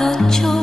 The choice.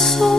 sou.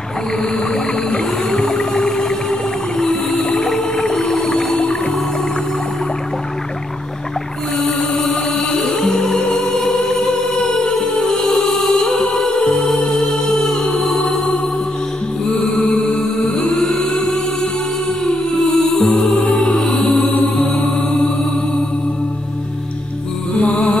tomorrow.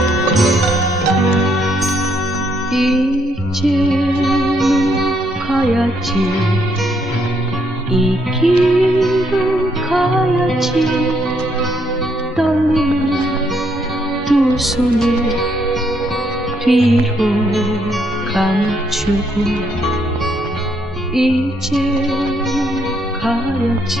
가야지.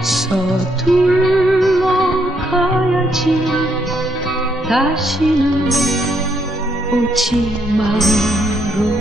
서둘러 가야지. 다시는 오지 말아야지.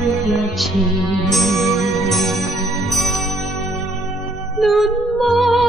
눈물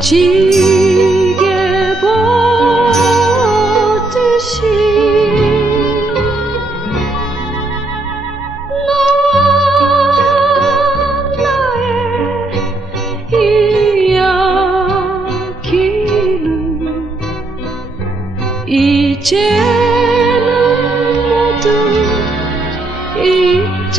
记。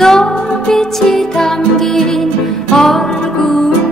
눈빛이 담긴 얼굴.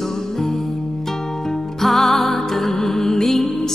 soleil, pas de mine